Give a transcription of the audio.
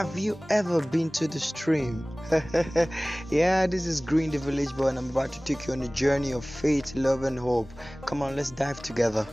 Have you ever been to the stream? yeah, this is Green the Village Boy, and I'm about to take you on a journey of faith, love, and hope. Come on, let's dive together.